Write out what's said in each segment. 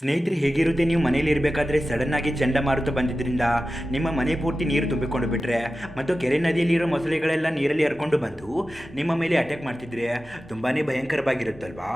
ಸ್ನೇಹಿತರೆ, ಹೇಗಿರುತ್ತೆ? ನೀವು ಮನೇಲಿ ಇರಬೇಕಾದ್ರೆ ಸಡನ್ ಆಗಿ ಚಂಡಮಾರುತ ಬಂದಿದ್ದರಿಂದ ನಿಮ್ಮ ಮನೆ ಪೂರ್ತಿ ನೀರು ತುಂಬಿಕೊಂಡು ಬಿಟ್ಟರೆ ಮತ್ತು ಕೆರೆ ನದಿಯಲ್ಲಿರೋ ಮೊಸಳೆಗಳೆಲ್ಲ ನೀರಲ್ಲಿ ಹರ್ಕೊಂಡು ಬಂದು ನಿಮ್ಮ ಮೇಲೆ ಅಟ್ಯಾಕ್ ಮಾಡ್ತಿದ್ರೆ ತುಂಬಾ ಭಯಂಕರವಾಗಿರುತ್ತಲ್ವಾ?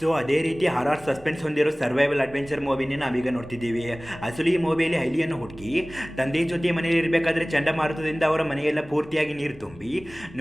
ಸೊ ಅದೇ ರೀತಿ ಹಾರಾರ್ ಸಸ್ಪೆನ್ಸ್ ಹೊಂದಿರೋ ಸರ್ವೈವಲ್ ಅಡ್ವೆಂಚರ್ ಮೂವಿನೇ ನಾವೀಗ ನೋಡ್ತಿದ್ದೀವಿ. ಅಸಲು ಈ ಮೂವಿಯಲ್ಲಿ ಹೈಲಿಯನ್ನು ಹುಡುಕಿ ತಂದೆ ಜೊತೆ ಮನೆಯಲ್ಲಿ ಇರಬೇಕಾದ್ರೆ ಚಂಡಮಾರುತದಿಂದ ಅವರ ಮನೆಯೆಲ್ಲ ಪೂರ್ತಿಯಾಗಿ ನೀರು ತುಂಬಿ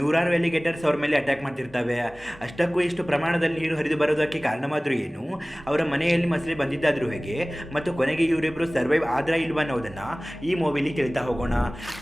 ನೂರಾರು ಎಲಿಗೇಟರ್ಸ್ ಅವ್ರ ಮೇಲೆ ಅಟ್ಯಾಕ್ ಮಾಡ್ತಿರ್ತವೆ. ಅಷ್ಟಕ್ಕೂ ಇಷ್ಟು ಪ್ರಮಾಣದಲ್ಲಿ ನೀರು ಹರಿದು ಬರೋದಕ್ಕೆ ಕಾರಣವಾದರೂ ಏನು? ಅವರ ಮನೆಯಲ್ಲಿ ಮೊಸಳೆ ಬಂದಿದ್ದಾದರೂ ಹೇಗೆ ಮತ್ತು ಕೊನೆಗೆ ಇವರಿಬ್ಬರು ಸರ್ವೈವ್ ಆದ್ರ ಇಲ್ವಾ ಅನ್ನೋದನ್ನು ಈ ಮೂವಿಲಿ ತಿಳಿತಾ ಹೋಗೋಣ.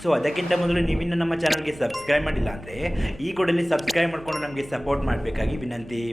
ಸೊ ಅದಕ್ಕಿಂತ ಮೊದಲು ನೀವಿನ್ನು ನಮ್ಮ ಚಾನಲ್ಗೆ ಸಬ್ಸ್ಕ್ರೈಬ್ ಮಾಡಿಲ್ಲ ಅಂದರೆ ಈ ಕೂಡಲೇ ಸಬ್ಸ್ಕ್ರೈಬ್ ಮಾಡ್ಕೊಂಡು ನಮಗೆ ಸಪೋರ್ಟ್ ಮಾಡಬೇಕಾಗಿ ವಿನಂತಿ.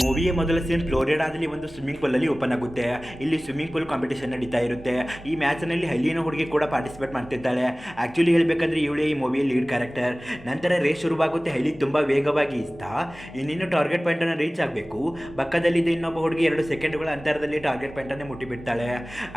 ಮೂವಿಯ ಮೊದಲ ಸೀನ್ ಫ್ಲೋರಿಡಾದಲ್ಲಿ ಒಂದು ಸ್ವಿಮ್ಮಿಂಗ್ ಪೂಲಲ್ಲಿ ಓಪನ್ ಆಗುತ್ತೆ. ಇಲ್ಲಿ ಸ್ವಿಮ್ಮಿಂಗ್ ಪೂಲ್ ಕಾಂಪಿಟೇಷನ್ ನಡೀತಾ ಇರುತ್ತೆ. ಈ ಮ್ಯಾಚ್ನಲ್ಲಿ ಹಳ್ಳಿನ ಹುಡುಗಿ ಕೂಡ ಪಾರ್ಟಿಸಿಪೇಟ್ ಮಾಡ್ತಿರ್ತಾಳೆ. ಆ್ಯಕ್ಚುಲಿ ಹೇಳಬೇಕಂದ್ರೆ ಇವಳೇ ಈ ಮೂವಿಯ ಲೀಡ್ ಕ್ಯಾರೆಕ್ಟರ್ ನಂತರ ರೇಸ್ ಶುರುವಾಗುತ್ತೆ, ಹಳ್ಳಿ ತುಂಬ ವೇಗವಾಗಿ ಇಸ್ತಾ ಇನ್ನಿನ್ನು ಟಾರ್ಗೆಟ್ ಪಾಯಿಂಟನ್ನು ರೀಚ್ ಆಗಬೇಕು. ಪಕ್ಕದಲ್ಲಿದ್ದ ಇನ್ನೊಬ್ಬ ಹುಡುಗಿ ಎರಡು ಸೆಕೆಂಡ್ಗಳ ಅಂತರದಲ್ಲಿ ಟಾರ್ಗೆಟ್ ಪಾಯಿಂಟನ್ನೇ ಮುಟ್ಟಿಬಿಡ್ತಾಳೆ.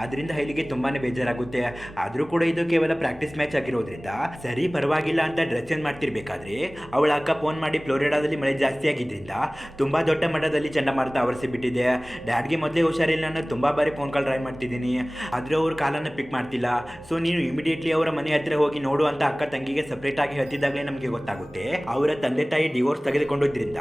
ಅದರಿಂದ ಹೈಲಿಗೆ ತುಂಬಾ ಬೇಜಾರಾಗುತ್ತೆ. ಆದರೂ ಕೂಡ ಇದು ಕೇವಲ ಪ್ರಾಕ್ಟೀಸ್ ಮ್ಯಾಚ್ ಆಗಿರೋದ್ರಿಂದ ಸರಿ ಪರವಾಗಿಲ್ಲ ಅಂತ ಡ್ರೆಸ್ ಚೇಂಜ್ ಮಾಡ್ತಿರ್ಬೇಕಾದ್ರೆ, ಅವಳ ಅಕ್ಕ ಫೋನ್ ಮಾಡಿ ಫ್ಲೋರಿಡಾದಲ್ಲಿ ಮಳೆ ಜಾಸ್ತಿ ಆಗಿದ್ದರಿಂದ ತುಂಬ ದೊಡ್ಡ ಮಟ್ಟದಲ್ಲಿ ಚಂಡಮಾರುತ ಆವರಿಸಿ ಬಿಟ್ಟಿದೆ ಡ್ಯಾಡ್ಗೆ ಮೊದಲೇ ಹುಷಾರಿಲ್ಲ ನಾನು ತುಂಬ ಬಾರಿ ಫೋನ್ ಕಾಲ್ ಟ್ರೈ ಮಾಡ್ತಿದ್ದೀನಿ. ಆದರೂ ಅವ್ರ ಕಾಲನ್ನು ಪಿಕ್ ಮಾಡ್ತಿಲ್ಲ. ಸೊ ನೀನು ಇಮಿಡಿಯೇಟ್ಲಿ ಅವರ ಮನೆ ಹತ್ತಿರ ಹೋಗಿ ನೋಡು ಅಂತ ಅಕ್ಕ ತಂಗಿಗೆ ಸಪ್ರೇಟ್ ಆಗಿ ಹೇಳ್ತಿದ್ದಾಗಲೇ ನಮಗೆ ಗೊತ್ತಾಗುತ್ತೆ. ಅವರ ತಂದೆ ತಾಯಿ ಡಿವೋರ್ಸ್ ತೆಗೆದುಕೊಂಡಿದ್ರಿಂದ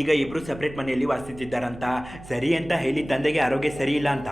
ಈಗ ಇಬ್ರು ಸಪ್ರೇಟ್ ಮನೆಯಲ್ಲಿ ವಾಸಿಸುತ್ತಿದ್ದಾರಂತ. ಸರಿ ಅಂತ ಹೇಳಿ ತಂದೆಗೆ ಆರೋಗ್ಯ ಸರಿ ಇಲ್ಲ ಅಂತ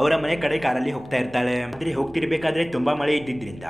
ಅವರ ಮನೆ ಕಡೆ ಕಾರಲ್ಲಿ ಹೋಗ್ತಾ ಇರ್ತಾಳೆ. ಆದರೆ ಹೋಗ್ತಿರ್ಬೇಕಾದ್ರೆ ತುಂಬಾ ಮಳೆ ಇದ್ದಿದ್ದರಿಂದ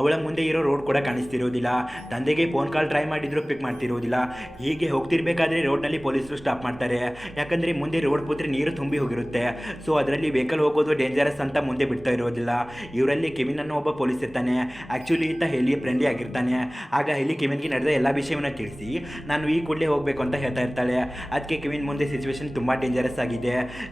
ಅವಳ ಮುಂದೆ ಇರೋ ರೋಡ್ ಕೂಡ ಕಾಣಿಸ್ತಿರೋದಿಲ್ಲ. ತಂದೆಗೆ ಫೋನ್ ಕಾಲ್ ಟ್ರೈ ಮಾಡಿದ್ರು ಪಿಕ್ ಮಾಡ್ತಿರೋದಿಲ್ಲ. ಹೀಗೆ ಹೋಗ್ತಿರ್ಬೇಕಾದ್ರೆ ರೋಡ್ನಲ್ಲಿ ಪೊಲೀಸರು ಸ್ಟಾಪ್ ಮಾಡ್ತಾರೆ. ಯಾಕಂದ್ರೆ ಮುಂದೆ ರೋಡ್ ಪುತ್ರಿ ನೀರು ತುಂಬಿ ಹೋಗಿರುತ್ತೆ. ಸೊ ಅದರಲ್ಲಿ ವೆಹಿಕಲ್ ಹೋಗೋದು ಡೇಂಜರಸ್ ಅಂತ ಮುಂದೆ ಬಿಡ್ತಾ ಇರೋದಿಲ್ಲ. ಇವರಲ್ಲಿ ಕೆವಿನ್ ಅನ್ನೋ ಒಬ್ಬ ಪೊಲೀಸ್ ಇರ್ತಾನೆ. ಆ್ಯಕ್ಚುಲಿ ಈತ ಹೆಲಿಯ ಫ್ರೆಂಡಿ ಆಗಿರ್ತಾನೆ. ಆಗ ಹೆಲಿ ಕೆವಿನ್ಗೆ ನಡೆದ ಎಲ್ಲ ವಿಷಯವನ್ನು ತಿಳಿಸಿ, ನಾನು ಈ ಕೂಡಲೇ ಹೋಗಬೇಕು ಅಂತ ಹೇಳ್ತಾ ಇರ್ತಾಳೆ. ಅದಕ್ಕೆ ಕೆವಿನ್ ಮುಂದೆ ಸಿಚುವೇಶನ್ ತುಂಬ ಡೇಂಜರಸ್ ಆಗಿದೆ.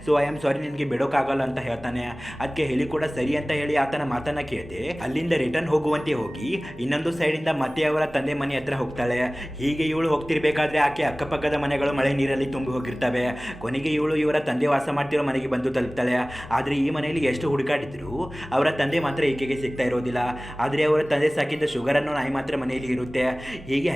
ಸೊ ಐ ಆಮ್ ಸಾರಿ ನಿನಗೆ ಬಿಡೋಕ್ಕಾಗಲ್ಲ ಅಂತ ಹೇಳ್ತಾನೆ. ಅದಕ್ಕೆ ಹೇಳಿ ಕೂಡ ಸರಿ ಅಂತ ಹೇಳಿ ಆತನ ಮಾತನ್ನ ಕೇಳಿದೆ. ಅಲ್ಲಿಂದ ರಿಟರ್ನ್ ಹೋಗುವಂತೆ ಹೋಗಿ ಇನ್ನೊಂದು ಸೈಡಿಂದ ಮತ್ತೆ ಅವರ ತಂದೆ ಮನೆ ಹತ್ರ ಹೋಗ್ತಾಳೆ. ಹೀಗೆ ಇವಳು ಹೋಗ್ತಿರ್ಬೇಕಾದ್ರೆ ಆಕೆ ಅಕ್ಕಪಕ್ಕದ ಮನೆಗಳು ಮಳೆ ನೀರಲ್ಲಿ ತುಂಬಿ ಹೋಗಿರ್ತವೆ. ಕೊನೆಗೆ ಇವಳು ಇವರ ತಂದೆ ವಾಸ ಮಾಡ್ತಿರೋ ಮನೆಗೆ ಬಂದು ತಲುಪ್ತಾಳೆ. ಆದರೆ ಈ ಮನೆಯಲ್ಲಿ ಎಷ್ಟು ಹುಡುಕಾಡಿದ್ರು ಅವರ ತಂದೆ ಮಾತ್ರ ಈಕೆಗೆ ಸಿಗ್ತಾ ಇರೋದಿಲ್ಲ. ಆದರೆ ಅವರ ತಂದೆ ಸಾಕಿದ್ದ ಶುಗರ್ ಅನ್ನೋ ನಾಯಿ ಮಾತ್ರ ಮನೆಯಲ್ಲಿ ಇರುತ್ತೆ. ಹೀಗೆ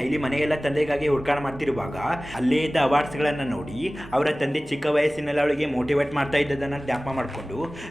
ಹೈಲಿ ಮನೆಯೆಲ್ಲ ತಂದೆಗಾಗಿ ಹುಡುಕಾಟ ಮಾಡ್ತಿರುವಾಗ ಅಲ್ಲೇ ಇದ್ದ ಅವಾರ್ಡ್ಸ್ಗಳನ್ನು ನೋಡಿ ಅವರ ತಂದೆ ಚಿಕ್ಕ ವಯಸ್ಸಿನಲ್ಲಿ ಅವಳಿಗೆ ಮೋಟಿವೇಟ್ ಮಾಡ್ತಾ ಇದ್ದದನ್ನು ಜ್ಞಾಪ ಮಾಡಿಕೊಂಡು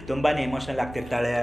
ತುಂಬಾ ಎಮೋಷನಲ್ ಆಗ್ತಿರ್ತಾಳೆ.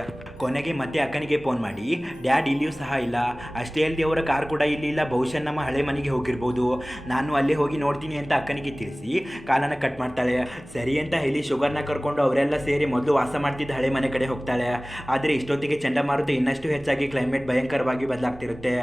ಕೊನೆಗೆ ಮತ್ತೆ ಅಕ್ಕನಿಗೆ ಫೋನ್ ಮಾಡಿ ಡ್ಯಾಡ್ ಇಲ್ಲಿಯೂ ಸಹ ಇಲ್ಲ. ಅಷ್ಟೇ ಅಲ್ಲದೆ ಅವರ ಕಾರ್ ಕೂಡ ಇಲ್ಲಿ ಇಲ್ಲ. ಬಹುಶಃ ನಮ್ಮ ಹಳೆ ಮನೆಗೆ ಹೋಗಿರ್ಬೋದು. ನಾನು ಅಲ್ಲೇ ಹೋಗಿ ನೋಡ್ತೀನಿ ಅಂತ ಅಕ್ಕನಿಗೆ ತಿಳಿಸಿ, ಕಾಲನ್ನು ಕಟ್ ಮಾಡ್ತಾಳೆ. ಸರಿ ಅಂತ ಹೇಳಿ ಶುಗರ್ನ ಕರ್ಕೊಂಡು ಅವರೆಲ್ಲ ಸೇರಿ ಮೊದಲು ವಾಸ ಮಾಡ್ತಿದ್ದ ಹಳೆ ಮನೆ ಕಡೆ ಹೋಗ್ತಾಳೆ. ಆದರೆ ಇಷ್ಟೊತ್ತಿಗೆ ಚಂಡಮಾರುತ ಇನ್ನಷ್ಟು ಹೆಚ್ಚಾಗಿ ಕ್ಲೈಮೇಟ್ ಭಯಂಕರವಾಗಿ ಬದಲಾಗ್ತಿರುತ್ತೆ.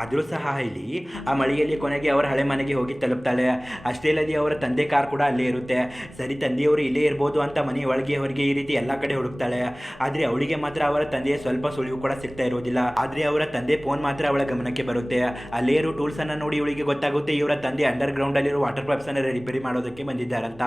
ಆದರೂ ಸಹ ಇಲ್ಲಿ ಆ ಮಳೆಯಲ್ಲಿ ಕೊನೆಗೆ ಅವರ ಹಳೆ ಮನೆಗೆ ಹೋಗಿ ತಲುಪ್ತಾಳೆ. ಅಷ್ಟೇ ಅಲ್ಲದೆ ಅವರ ತಂದೆ ಕಾರ್ ಕೂಡ ಅಲ್ಲೇ ಇರುತ್ತೆ. ಸರಿ ತಂದೆಯವರು ಇಲ್ಲೇ ಇರ್ಬೋದು ಅಂತ ಮನೆ ಒಳಗೆ ಅವರಿಗೆ ಈ ರೀತಿ ಎಲ್ಲ ಕಡೆ ಹುಡುಕ್ತಾಳೆ. ಆದರೆ ಅವಳಿಗೆ ಮಾತ್ರ ಅವರ ತಂದೆಯ ಸ್ವಲ್ಪ ಸುಳಿವು ಕೂಡ ಸಿಗ್ತಾ ಇರೋದಿಲ್ಲ. ಆದರೆ ಅವರ ತಂದೆ ಫೋನ್ ಮಾತ್ರ ಅವಳ ಗಮನಕ್ಕೆ ಬರುತ್ತೆ. ಅಲ್ಲೇ ಇರೋ ಟೂಲ್ಸ್ ಅನ್ನ ನೋಡಿ ಇವಳಿಗೆ ಗೊತ್ತಾಗುತ್ತೆ ಇವರ ತಂದೆ ಅಂಡರ್ ಗ್ರೌಂಡ್ ಅಲ್ಲಿರೋ ವಾಟರ್ ಪೈಪ್ಸ್ ಅನ್ನ ರಿಪೇರಿ ಮಾಡೋದಕ್ಕೆ ಬಂದಿದ್ದಾರಂತ.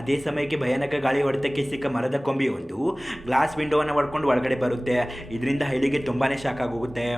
ಅದೇ ಸಮಯಕ್ಕೆ ಭಯಾನಕ ಗಾಳಿ ಹೊಡೆತಕ್ಕೆ ಸಿಕ್ಕ ಮರದ ಕೊಂಬಿ ಒಂದು ಗ್ಲಾಸ್ ವಿಂಡೋವನ್ನು ಹೊಡ್ಕೊಂಡು ಒಳಗಡೆ ಬರುತ್ತೆ. ಇದರಿಂದ ಹೈಲಿಗೆ ತುಂಬಾನೇ ಶಾಕ್ ಆಗೋಗುತ್ತೆ.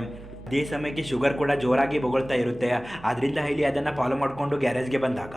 ಅದೇ ಸಮಯಕ್ಕೆ ಶುಗರ್ ಕೂಡ ಜೋರಾಗಿ ಬೊಗಳ್ತಾ ಇರುತ್ತೆ. ಅದರಿಂದ ಹೇಳಿ ಅದನ್ನು ಫಾಲೋ ಮಾಡಿಕೊಂಡು ಗ್ಯಾರೇಜ್ಗೆ ಬಂದಾಗ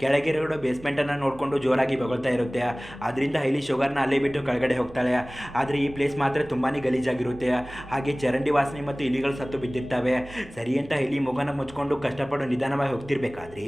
ಕೆಳಗೆ ಇರೋ ಬೇಸ್ಮೆಂಟನ್ನು ನೋಡಿಕೊಂಡು ಜೋರಾಗಿ ಬೊಗಳ್ತಾ ಇರುತ್ತೆ. ಅದರಿಂದ ಹೇಳಿ ಶುಗರ್ನ ಅಲ್ಲೇ ಬಿಟ್ಟು ಕೆಳಗಡೆ ಹೋಗ್ತಾಳೆ. ಆದರೆ ಈ ಪ್ಲೇಸ್ ಮಾತ್ರ ತುಂಬಾ ಗಲೀಜಾಗಿರುತ್ತೆ. ಹಾಗೆ ಚರಂಡಿ ವಾಸನೆ ಮತ್ತು ಇಲಿಗಳು ಸತ್ತು ಬಿದ್ದಿರ್ತವೆ. ಸರಿ ಅಂತ ಹೇಳಿ ಮುಖನ ಮುಚ್ಕೊಂಡು ಕಷ್ಟಪಟ್ಟು ನಿಧಾನವಾಗಿ ಹೋಗ್ತಿರ್ಬೇಕಾದ್ರೆ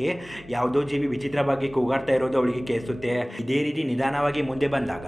ಯಾವುದೋ ಜೀವಿ ವಿಚಿತ್ರವಾಗಿ ಕೂಗಾಡ್ತಾ ಇರೋದು ಅವಳಿಗೆ ಕೇಳಿಸುತ್ತೆ. ಇದೇ ರೀತಿ ನಿಧಾನವಾಗಿ ಮುಂದೆ ಬಂದಾಗ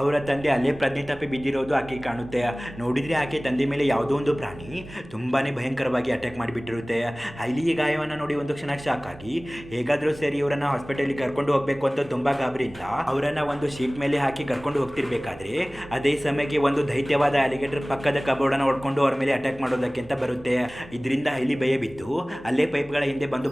ಅವರ ತಂದೆ ಅಲ್ಲೇ ಪ್ರಜ್ಞೆ ತಪ್ಪಿ ಬಿದ್ದಿರೋದು ಆಕೆ ಕಾಣುತ್ತೆ. ನೋಡಿದ್ರೆ ಆಕೆ ತಂದೆ ಮೇಲೆ ಯಾವುದೋ ಒಂದು ಪ್ರಾಣಿ ತುಂಬಾನೇ ಭಯಂಕರವಾಗಿ ಅಟ್ಯಾಕ್ ಮಾಡಿಬಿಟ್ಟಿರುತ್ತೆ. ಹೈಲಿಗೆ ಗಾಯವನ್ನು ನೋಡಿ ಒಂದು ಕ್ಷಣ ಶಾಕ್ ಆಗಿ, ಹೇಗಾದರೂ ಸರಿ ಇವರನ್ನ ಹಾಸ್ಪಿಟಲ್ಗೆ ಕರ್ಕೊಂಡು ಹೋಗಬೇಕು ಅಂತ ತುಂಬ ಗಾಬರಿಯಿಂದ ಅವರನ್ನ ಒಂದು ಶೀಟ್ ಮೇಲೆ ಹಾಕಿ ಕರ್ಕೊಂಡು ಹೋಗ್ತಿರ್ಬೇಕಾದ್ರೆ, ಅದೇ ಸಮಯಕ್ಕೆ ಒಂದು ದೈತ್ಯವಾದ ಅಲಿಗೇಟರ್ ಪಕ್ಕದ ಕಬೋರ್ಡನ್ನು ಹೊಡ್ಕೊಂಡು ಅವ್ರ ಮೇಲೆ ಅಟ್ಯಾಕ್ ಮಾಡೋದಕ್ಕೆ ಅಂತ ಬರುತ್ತೆ. ಇದರಿಂದ ಹೈಲಿ ಭಯ ಬಿದ್ದು, ಅಲ್ಲೇ ಪೈಪ್ಗಳ ಹಿಂದೆ ಬಂದು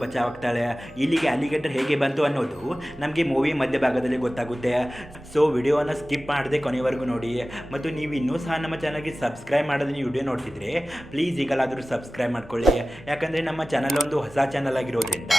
ಬಚಾವಾಗ್ತಾಳೆ. ಇಲ್ಲಿಗೆ ಅಲಿಗೇಟರ್ ಹೇಗೆ ಬಂತು ಅನ್ನೋದು ನಮಗೆ ಮೂವಿ ಮಧ್ಯಭಾಗದಲ್ಲಿ ಗೊತ್ತಾಗುತ್ತೆ. ಸೊ ವಿಡಿಯೋನ ಸ್ಕಿಪ್ ಮಾಡದೆ ಕೊನೆವರೆಗೂ ನೋಡಿ. ಮತ್ತು ನೀವು ಇನ್ನೂ ಸಹ ನಮ್ಮ ಚಾನಲ್ಗೆ ಸಬ್ಸ್ಕ್ರೈಬ್ ಮಾಡೋದು ನೀವು ವಿಡಿಯೋ ನೋಡ್ತಿದ್ರೆ ಪ್ಲೀಸ್ ಈಗಲಾದರೂ ಸಬ್ಸ್ಕ್ರೈಬ್ ಮಾಡ್ಕೊಳ್ಳಿ. ಯಾಕಂದರೆ ನಮ್ಮ ಚಾನಲ್ ಒಂದು ಹೊಸ ಚಾನಲ್ ಆಗಿರೋದ್ರಿಂದ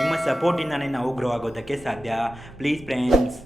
ನಿಮ್ಮ ಸಪೋರ್ಟಿಂದಾನೇ ನಾವು ಗ್ರೋ ಆಗೋದಕ್ಕೆ ಸಾಧ್ಯ. ಪ್ಲೀಸ್ ಫ್ರೆಂಡ್ಸ್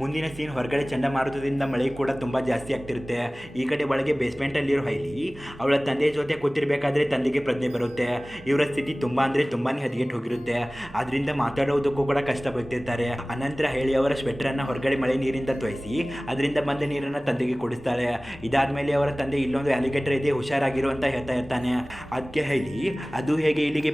ಮುಂದಿನ ಸೀನ್ ಹೊರಗಡೆ ಚಂಡಮಾರುತದಿಂದ ಮಳೆ ಕೂಡ ತುಂಬ ಜಾಸ್ತಿ ಆಗ್ತಿರುತ್ತೆ. ಈ ಕಡೆ ಒಳಗೆ ಬೇಸ್ಮೆಂಟಲ್ಲಿರೋ ಹೈಲಿ, ಅವಳ ತಂದೆ ಜೊತೆ ಕೂತಿರ್ಬೇಕಾದ್ರೆ ತಂದೆಗೆ ಪ್ರಜ್ಞೆ ಬರುತ್ತೆ. ಇವರ ಸ್ಥಿತಿ ತುಂಬ ಅಂದರೆ ತುಂಬಾ ಹದಗೆಟ್ಟು ಹೋಗಿರುತ್ತೆ. ಅದರಿಂದ ಮಾತಾಡೋದಕ್ಕೂ ಕೂಡ ಕಷ್ಟ ಬರ್ತಿರ್ತಾರೆ ಅನಂತರ ಹೇಳಿ ಅವರ ಸ್ವೆಟ್ರನ್ನು ಹೊರಗಡೆ ಮಳೆ ನೀರಿಂದ ತೊಯಿಸಿ, ಅದರಿಂದ ಬಂದ ನೀರನ್ನು ತಂದೆಗೆ ಕೊಡಿಸ್ತಾಳೆ. ಇದಾದ ಮೇಲೆ ಅವರ ತಂದೆ ಇಲ್ಲೊಂದು ಅಲಿಗೇಟರ್ ಇದೆ, ಹುಷಾರಾಗಿರು ಅಂತ ಹೇಳ್ತಾ ಇರ್ತಾನೆ. ಅದಕ್ಕೆ ಹೇಳಿ ಅದು ಹೇಗೆ ಇಲ್ಲಿಗೆ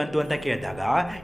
ಬಂತು ಅಂತ ಕೇಳಿದಾಗ,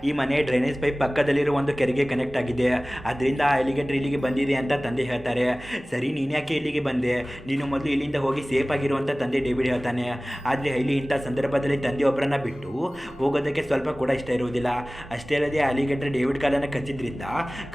ಈ ಮನೆ ಡ್ರೈನೇಜ್ ಪೈಪ್ ಪಕ್ಕದಲ್ಲಿರೋ ಒಂದು ಕೆರೆಗೆ ಕನೆಕ್ಟ್ ಆಗಿದೆ. ಅದರಿಂದ ಆ ಅಲಿಗೇಟರ್ ಇಲ್ಲಿಗೆ ಬಂದಿದೆ ಅಂತ ತಂದೆ ಹೇಳ್ತಾರೆ. ಸರಿ, ನೀನು ಯಾಕೆ ಇಲ್ಲಿಗೆ ಬಂದೆ? ನೀನು ಮೊದಲು ಇಲ್ಲಿಂದ ಹೋಗಿ ಸೇಫ್ ಆಗಿರುವಂಥ ತಂದೆ ಡೇವಿಡ್ ಹೇಳ್ತಾನೆ. ಆದರೆ ಹೈಲಿ ಇಂಥ ಸಂದರ್ಭದಲ್ಲಿ ತಂದೆ ಒಬ್ಬರನ್ನ ಬಿಟ್ಟು ಹೋಗೋದಕ್ಕೆ ಸ್ವಲ್ಪ ಕೂಡ ಇಷ್ಟ ಇರುವುದಿಲ್ಲ. ಅಷ್ಟೇ ಅಲ್ಲದೆ ಅಲಿಗೇಟರ್ ಡೇವಿಡ್ ಕಾಲನ್ನು ಕಚ್ಚಿದ್ರಿಂದ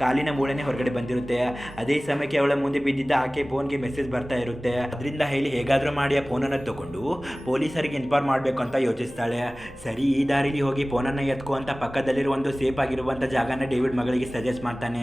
ಕಾಲಿನ ಮೂಳೆನೇ ಹೊರಗಡೆ ಬಂದಿರುತ್ತೆ. ಅದೇ ಸಮಯಕ್ಕೆ ಅವಳ ಮುಂದೆ ಬಿದ್ದಿದ್ದ ಆಕೆ ಫೋನ್ಗೆ ಮೆಸೇಜ್ ಬರ್ತಾ ಇರುತ್ತೆ. ಅದರಿಂದ ಹೇಳಿ ಹೇಗಾದರೂ ಮಾಡಿ ಆ ಫೋನನ್ನು ತಗೊಂಡು ಪೊಲೀಸರಿಗೆ ಇನ್ಫಾರ್ಮ್ ಮಾಡಬೇಕು ಅಂತ ಯೋಚಿಸ್ತಾಳೆ. ಸರಿ, ಈ ದಾರಿಲಿ ಹೋಗಿ ಫೋನನ್ನು ಎತ್ಕೊ ಅಂತ ಪಕ್ಕದಲ್ಲಿರುವ ಒಂದು ಸೇಫ್ ಆಗಿರುವಂಥ ಜಾಗನ ಡೇವಿಡ್ ಮಗಳಿಗೆ ಸಜೆಸ್ಟ್ ಮಾಡ್ತಾನೆ.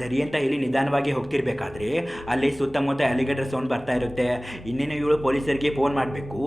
ಸರಿ ಅಂತ ಹೇಳಿ ನಿಧಾನವಾಗಿ ಹೋಗ್ತಿರ್ಬೇಕಾದ್ರೆ ಅಲ್ಲಿ ಸುತ್ತಮುತ್ತ ಅಲಿಗೇಟರ್ ಸೌಂಡ್ ಬರ್ತಾ ಇರುತ್ತೆ. ಇನ್ನೇನು ಇವಳು ಪೊಲೀಸರಿಗೆ ಫೋನ್ ಮಾಡಬೇಕು?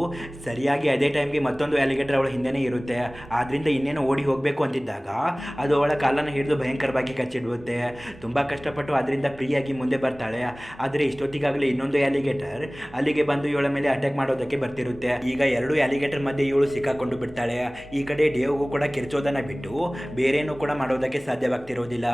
ಸರಿಯಾಗಿ ಅದೇ ಟೈಮ್ಗೆ ಮತ್ತೊಂದು ಅಲಿಗೇಟರ್ ಅವಳ ಹಿಂದೆನೇ ಇರುತ್ತೆ. ಆದ್ರಿಂದ ಇನ್ನೇನು ಓಡಿ ಹೋಗಬೇಕು ಅಂತಿದ್ದಾಗ ಅದು ಅವಳ ಕಾಲನ್ನು ಹಿಡಿದು ಭಯಂಕರವಾಗಿ ಕಚ್ಚಿಡುತ್ತೆ ತುಂಬ ಕಷ್ಟಪಟ್ಟು ಅದರಿಂದ ಫ್ರೀಯಾಗಿ ಮುಂದೆ ಬರ್ತಾಳೆ. ಆದರೆ ಇಷ್ಟೊತ್ತಿಗಾಗಲೇ ಇನ್ನೊಂದು ಅಲಿಗೇಟರ್ ಅಲ್ಲಿಗೆ ಬಂದು ಇವಳ ಮೇಲೆ ಅಟ್ಯಾಕ್ ಮಾಡೋದಕ್ಕೆ ಬರ್ತಿರುತ್ತೆ. ಈಗ ಎರಡು ಅಲಿಗೇಟರ್ ಮಧ್ಯೆ ಇವಳು ಸಿಕ್ಕಾಕೊಂಡು ಬಿಡ್ತಾಳೆ. ಈ ಕಡೆ ಡೇವ್ಗೂ ಕೂಡ ಕಿರ್ಚೋದನ್ನ ಬಿಟ್ಟು ಬೇರೇನೂ ಕೂಡ ಮಾಡೋದಕ್ಕೆ ಸಾಧ್ಯವಾಗ್ತಿರೋದಿಲ್ಲ.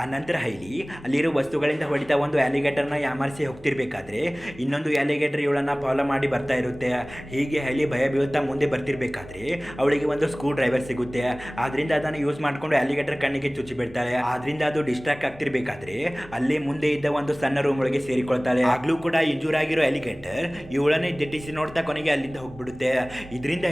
ಆ ನಂತರ ಹೈಲಿ ಅಲ್ಲಿರೋ ವಸ್ತುಗಳಿಂದ ಹೊಡಿತಾ ಒಂದು ಅಲಿಗೇಟರ್ನ ಯಾಮರಿಸಿ ಹೋಗ್ತಿರ್ಬೇಕಾದ್ರೆ ಇನ್ನೊಂದು ಅಲಿಗೇಟರ್ ಇವಳನ್ನ ಫಾಲೋ ಮಾಡಿ ಬರ್ತಾ ಇರುತ್ತೆ. ಹೀಗೆ ಹೈಲಿ ಭಯ ಬೀಳ್ತಾ ಮುಂದೆ ಬರ್ತಿರ್ಬೇಕಾದ್ರೆ ಅವಳಿಗೆ ಒಂದು ಸ್ಕ್ರೂ ಡ್ರೈವರ್ ಸಿಗುತ್ತೆ. ಆದ್ರಿಂದ ಅದನ್ನು ಯೂಸ್ ಮಾಡ್ಕೊಂಡು ಅಲಿಗೇಟರ್ ಕಣ್ಣಿಗೆ ಚುಚ್ಚಿ ಬಿಡ್ತಾಳೆ. ಆದ್ರಿಂದ ಅದು ಡಿಸ್ಟ್ರಾಕ್ಟ್ ಆಗ್ತಿರ್ಬೇಕಾದ್ರೆ ಅಲ್ಲಿ ಮುಂದೆ ಇದ್ದ ಒಂದು ಸಣ್ಣ ರೂಮ್ ಒಳಗೆ ಸೇರಿಕೊಳ್ತಾಳೆ. ಆಗ್ಲೂ ಕೂಡ ಇಂಜೂರ್ ಆಗಿರೋ ಅಲಿಗೇಟರ್ ಇವಳನ್ನೇ ದಿಟ್ಟಿಸಿ ನೋಡ್ತಾ ಕೊನೆಗೆ ಅಲ್ಲಿಂದ ಹೋಗ್ಬಿಡುತ್ತೆ. ಇದರಿಂದ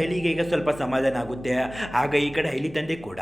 ಹೈಲಿಗೆ ಈಗ ಸ್ವಲ್ಪ ಸಮಾಧಾನ ಆಗುತ್ತೆ. ಆಗ ಈ ಕಡೆ ಹೈಲಿ ತಂದೆ ಕೂಡ,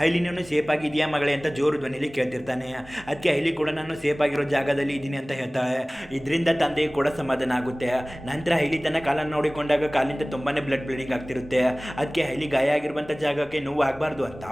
ಹೈಲಿ ನೀನು ಸೇಫ್ ಆಗಿದೆಯಾ ಮಗಳೇ? ಅಂತ ಜೋರು ಧ್ವನಿಲಿ ಕೇಳ್ತಿರ್ತಾನೆ. ಅದಕ್ಕೆ ಹೈಲಿ ಕೂಡ ನಾನು ಸೇಫ್ ಆಗಿರೋ ಜಾಗದಲ್ಲಿ ಇದ್ದೀನಿ ಅಂತ ಹೇಳ್ತಾಳೆ ಇದರಿಂದ ತಂದೆಗೆ ಕೂಡ ಸಮಾಧಾನ ಆಗುತ್ತೆ. ನಂತರ ಹೈಲಿ ತನ್ನ ಕಾಲನ್ನು ನೋಡಿಕೊಂಡಾಗ ಕಾಲಿಂದ ತುಂಬಾನೇ ಬ್ಲಡ್ ಬ್ಲೀಡಿಂಗ್ ಆಗ್ತಿರುತ್ತೆ. ಅದಕ್ಕೆ ಹೈಲಿ ಗಾಯ ಆಗಿರುವಂಥ ಜಾಗಕ್ಕೆ ನೋವು ಆಗಬಾರ್ದು ಅಂತ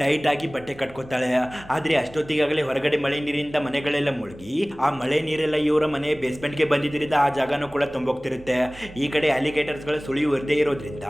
ಟೈಟ್ ಆಗಿ ಬಟ್ಟೆ ಕಟ್ಕೋತಾಳೆ. ಆದರೆ ಅಷ್ಟೊತ್ತಿಗಾಗಲೇ ಹೊರಗಡೆ ಮಳೆ ನೀರಿನಿಂದ ಮನೆಗಳೆಲ್ಲ ಮುಳುಗಿ, ಆ ಮಳೆ ನೀರೆಲ್ಲ ಇವರ ಮನೆ ಬೇಸ್ಮೆಂಟ್ಗೆ ಬಂದಿದ್ದರಿಂದ ಆ ಜಾಗನೂ ಕೂಡ ತುಂಬೋಗ್ತಿರುತ್ತೆ. ಈ ಕಡೆ ಅಲಿಗೇಟರ್ಸ್ಗಳು ಸುಳಿವು ಇರದೇ ಇರೋದ್ರಿಂದ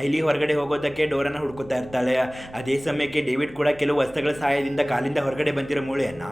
ಹೈಲಿ ಹೊರಗಡೆ ಹೋಗೋದಕ್ಕೆ ಡೋರನ್ನು ಹುಡ್ಕೋತಾ ಇರ್ತಾಳೆ. ಅದೇ ಸಮಯಕ್ಕೆ ಡೇವಿಡ್ ಕೂಡ ಕೆಲವು ವಸ್ತುಗಳ ಸಹಾಯದಿಂದ ಕಾಲಿಂದ ಹೊರಗಡೆ ಬಂದಿರೋ ಮೂಳೆಯನ್ನು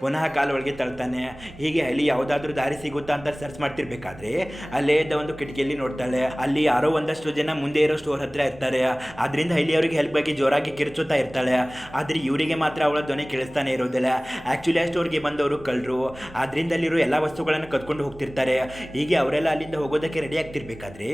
ಪುನಃ ಕಾಲೊಳಗೆ ತಳ್ತಾನೆ. ಹೀಗೆ ಅಲ್ಲಿ ಯಾವುದಾದ್ರೂ ದಾರಿ ಸಿಗುತ್ತಾ ಅಂತ ಸರ್ಚ್ ಮಾಡ್ತಿರ್ಬೇಕಾದ್ರೆ, ಅಲ್ಲೇ ಇದ್ದ ಒಂದು ಕಿಟಕಿಯಲ್ಲಿ ನೋಡ್ತಾಳೆ. ಅಲ್ಲಿ ಯಾರೋ ಒಂದಷ್ಟು ಜನ ಮುಂದೆ ಇರೋ ಸ್ಟೋರ್ ಹತ್ರ ಇರ್ತಾರೆ. ಅದರಿಂದ ಹೈಲಿ ಅವರಿಗೆ ಹೆಲ್ಪ್ ಆಗಿ ಜೋರಾಗಿ ಕಿರ್ಚುತ್ತಾ ಇರ್ತಾಳೆ. ಆದರೆ ಇವರಿಗೆ ಮಾತ್ರ ಅವಳ ಧ್ವನಿ ಕೇಳಿಸ್ತಾನೆ ಇರೋದಿಲ್ಲ. ಆಕ್ಚುಲಿ ಆ ಸ್ಟೋರ್ಗೆ ಬಂದವರು ಕಳ್ಳರು. ಆದ್ರಿಂದ ಅಲ್ಲಿರೋ ಎಲ್ಲ ವಸ್ತುಗಳನ್ನು ಕದ್ಕೊಂಡು ಹೋಗ್ತಿರ್ತಾರೆ. ಹೀಗೆ ಅವರೆಲ್ಲ ಅಲ್ಲಿಂದ ಹೋಗೋದಕ್ಕೆ ರೆಡಿ ಆಗ್ತಿರ್ಬೇಕಾದ್ರೆ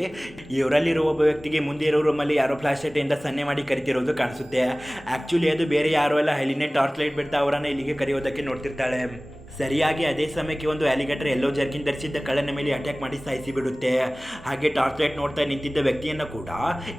ಇವರಲ್ಲಿರೋ ಒಬ್ಬ ವ್ಯಕ್ತಿಗೆ ಮುಂದೆ ಇರೋ ರೂಮಲ್ಲಿ ಯಾರೋ ಫ್ಲಾಶ್ ಲೈಟಿಂದ ಸನ್ನೆ ಮಾಡಿ ಕರಿತಿರೋದು ಕಾಣಿಸುತ್ತೆ. ಆಕ್ಚುಲಿ ಅದು ಬೇರೆ ಯಾರೋ ಎಲ್ಲ ಹೈಲಿನೇ ಟಾರ್ಚ್ ಲೈಟ್ ಬಿಡ್ತಾ ಅವರನ್ನ ಇಲ್ಲಿಗೆ ಕರೆಯೋದಕ್ಕೆ ನೋಡ್ತಿರ್ತಾಳೆ. ಸರಿಯಾಗಿ ಅದೇ ಸಮಯಕ್ಕೆ ಒಂದು ಆಲಿಗೇಟರ್ ಎಲ್ಲೋ ಜರ್ಕಿನ್ ಧರಿಸಿದ್ದ ಕಳ್ಳನ ಮೇಲೆ ಅಟ್ಯಾಕ್ ಮಾಡಿ ಸಾಯಿಸಿ ಬಿಡುತ್ತೆ ಹಾಗೆ ಟಾರ್ಚ್ ಲೈಟ್ ನೋಡ್ತಾ ನಿಂತಿದ್ದ ವ್ಯಕ್ತಿಯನ್ನು ಕೂಡ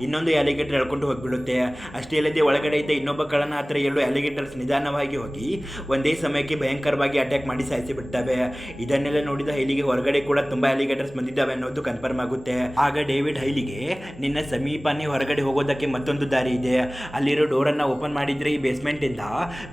ಇನ್ನೊಂದು ಅಲಿಗೇಟರ್ ಎಳ್ಕೊಂಡು ಹೋಗಿಬಿಡುತ್ತೆ. ಅಷ್ಟೇ ಅಲ್ಲದೆ ಒಳಗಡೆ ಇದ್ದ ಇನ್ನೊಬ್ಬ ಕಳ್ಳನ ಹತ್ರ ಎರಡು ಅಲಿಗೇಟರ್ಸ್ ನಿಧಾನವಾಗಿ ಹೋಗಿ ಒಂದೇ ಸಮಯಕ್ಕೆ ಭಯಂಕರವಾಗಿ ಅಟ್ಯಾಕ್ ಮಾಡಿ ಸಾಯಿಸಿ ಬಿಡ್ತವೆ ಇದನ್ನೆಲ್ಲ ನೋಡಿದ ಹೈಲಿಗೆ ಹೊರಗಡೆ ಕೂಡ ತುಂಬಾ ಅಲಿಗೇಟರ್ಸ್ ಬಂದಿದ್ದಾವೆ ಅನ್ನೋದು ಕನ್ಫರ್ಮ್ ಆಗುತ್ತೆ. ಆಗ ಡೇವಿಡ್ ಹೈಲಿಗೆ, ನಿನ್ನ ಸಮೀಪನೇ ಹೊರಗಡೆ ಹೋಗೋದಕ್ಕೆ ಮತ್ತೊಂದು ದಾರಿ ಇದೆ. ಅಲ್ಲಿರೋ ಡೋರನ್ನು ಓಪನ್ ಮಾಡಿದ್ರೆ ಈ ಬೇಸ್ಮೆಂಟ್ ಇಂದ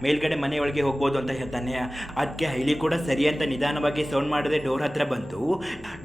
ಮೇಲ್ಗಡೆ ಮನೆಯೊಳಗೆ ಹೋಗ್ಬೋದು ಅಂತ ಹೇಳ್ತಾನೆ. ಅದಕ್ಕೆ ಹೈಲಿ ಕೂಡ ಸರಿ ಅಂತ ನಿಧಾನವಾಗಿ ಸೌಂಡ್ ಮಾಡದೆ ಡೋರ್ ಹತ್ರ ಬಂತು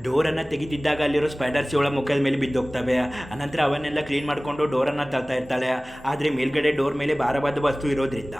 ಡೋರನ್ನು ತೆಗಿತಿದ್ದಾಗ ಅಲ್ಲಿರೋ ಸ್ಪೈಡರ್ಸ್ ಇವಳ ಮುಖದ ಮೇಲೆ ಬಿದ್ದೋಗ್ತವೆ. ಅನಂತರ ಅವನ್ನೆಲ್ಲ ಕ್ಲೀನ್ ಮಾಡಿಕೊಂಡು ಡೋರನ್ನು ತರ್ತಾ ಇರ್ತಾಳೆ. ಆದರೆ ಮೇಲ್ಗಡೆ ಡೋರ್ ಮೇಲೆ ಭಾರವಾದ ವಸ್ತು ಇರೋದ್ರಿಂದ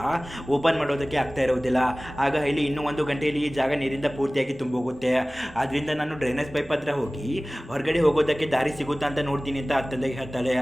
ಓಪನ್ ಮಾಡೋದಕ್ಕೆ ಆಗ್ತಾ ಇರೋದಿಲ್ಲ. ಆಗ ಇಲ್ಲಿ ಇನ್ನೂ ಒಂದು ಗಂಟೆಯಲ್ಲಿ ಈ ಜಾಗ ನೀರಿಂದ ಪೂರ್ತಿಯಾಗಿ ತುಂಬೋಗುತ್ತೆ. ಆದ್ರಿಂದ ನಾನು ಡ್ರೈನೇಜ್ ಪೈಪ್ ಹತ್ರ ಹೋಗಿ ಹೊರಗಡೆ ಹೋಗೋದಕ್ಕೆ ದಾರಿ ಸಿಗುತ್ತಾ ಅಂತ ನೋಡ್ತೀನಿ ಅಂತ ತಂದೆಗೆ ಹೇಳ್ತಾಳೆ.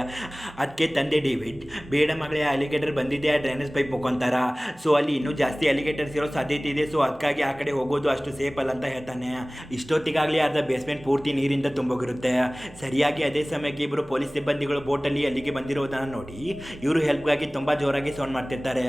ಅದಕ್ಕೆ ತಂದೆ ಡೇವಿಡ್, ಬೇಡ ಮಗಳೇ ಅಲಿಗೇಟರ್ ಬಂದಿದೆ ಆ ಡ್ರೈನೇಜ್ ಪೈಪ್ ಮುಖಾಂತರ. ಸೊ ಅಲ್ಲಿ ಇನ್ನೂ ಜಾಸ್ತಿ ಅಲಿಗೇಟರ್ಸ್ ಇರೋ ಸಾಧ್ಯತೆ ಇದೆ. ಸೊ ಅದಕ್ಕಾಗಿ ಆ ಕಡೆ ಹೋಗೋದು ಅಷ್ಟು ಸೇಫ್ ಅಲ್ಲ ಅಂತ ಹೇಳ್ತಾನೆ. ಇಷ್ಟೊತ್ತಿಗಾಗಲೇ ಅರ್ಧ ಬೇಸ್ಮೆಂಟ್ ಪೂರ್ತಿ ನೀರಿಂದ ತುಂಬೋಗಿರುತ್ತೆ. ಸರಿಯಾಗಿ ಅದೇ ಸಮಯಕ್ಕೆ ಇಬ್ಬರು ಪೊಲೀಸ್ ಸಿಬ್ಬಂದಿಗಳು ಬೋಟಲ್ಲಿ ಅಲ್ಲಿಗೆ ಬಂದಿರೋದನ್ನು ನೋಡಿ ಇವರು ಹೆಲ್ಪ್ಗಾಗಿ ತುಂಬ ಜೋರಾಗಿ ಸೌಂಡ್ ಮಾಡ್ತಿರ್ತಾರೆ.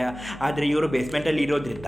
ಆದರೆ ಇವರು ಬೇಸ್ಮೆಂಟಲ್ಲಿ ಇರೋದ್ರಿಂದ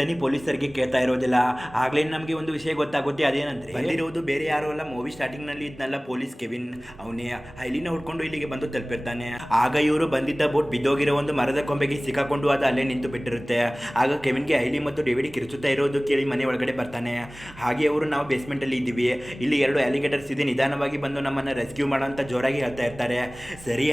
ದನಿ ಪೊಲೀಸರಿಗೆ ಕೇಳ್ತಾ ಇರೋದಿಲ್ಲ. ಆಗಲೇ ನಮಗೆ ಒಂದು ವಿಷಯ ಗೊತ್ತಾಗುತ್ತೆ. ಅದೇನಂದ್ರೆ ಅಲ್ಲಿರೋದು ಬೇರೆ ಯಾರು ಅಲ್ಲ ಮೂವಿ ಸ್ಟಾರ್ಟಿಂಗ್ನಲ್ಲಿ ಇದ್ನಲ್ಲ ಪೊಲೀಸ್ ಕೆವಿನ್. ಅವನೇ ಹೈಲಿನ ಹುಡ್ಕೊಂಡು ಇಲ್ಲಿಗೆ ಬಂದು ತಲುಪಿರ್ತಾನೆ. ಆಗ ಇವರು ಬಂದಿದ್ದ ಬೋಟ್ ಬಿದ್ದೋಗಿರೋ ಒಂದು ಮರದ ಕೊಂಬೆಗೆ ಸಿಕ್ಕಾಕೊಂಡು ಅದು ಅಲ್ಲೇ ನಿಂತು ಬಿಟ್ಟಿರುತ್ತೆ ಆಗ ಕೆವಿನ್ಗೆ ಹೈಲಿ ಮತ್ತು ಡೇವಿಡ್ ಕಿರುಚುತ್ತಾ ಇರೋದು ಕೇಳಿ ಮನೆ ಒಳಗಡೆ ಬರ್ತಾನೆ. ಹಾಗೆ ಅವರು ನಾವು ಬೇಸ್ಮೆಂಟಲ್ಲಿ ಇದ್ದೀವಿ. ಇಲ್ಲಿ ಎರಡು ಅಲಿಗೇಟರ್ಸ್ ಇದೆ. ನಿಧಾನವಾಗಿ ಬಂದು ನಮ್ಮನ್ನು ರೆಸ್ಕ್ಯೂ ಮಾಡೋ ಜೋರಾಗಿ ಹೇಳ್ತಾ ಇರ್ತಾರೆ. ಸರಿ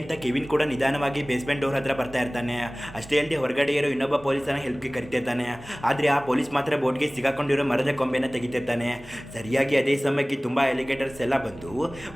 ಅಂತ ಕೆವಿನ್ ಕೂಡ ನಿಧಾನವಾಗಿ ಬೇಸ್ಮೆಂಟ್ ಡೋರ್ ಹತ್ರ ಬರ್ತಾ ಇರ್ತಾನೆ. ಅಷ್ಟೇ ಅಲ್ಲದೆ ಹೊರಗಡೆ ಇರೋ ಇನ್ನೊಬ್ಬ ಪೊಲೀಸನ ಹೆಲ್ಪ್ಗೆ ಕರಿತಿರ್ತಾನೆ. ಆದರೆ ಆ ಪೊಲೀಸ್ ಮಾತ್ರ ಬೋಟ್ಗೆ ಸಿಗಾಕೊಂಡಿರೋ ಮರದ ಕೊಂಬೆನ ತೆಗಿತಿರ್ತಾನೆ. ಸರಿಯಾಗಿ ಅದೇ ಸಮಯಕ್ಕೆ ತುಂಬ ಎಲಿಗೇಟರ್ಸ್ ಎಲ್ಲ ಬಂದು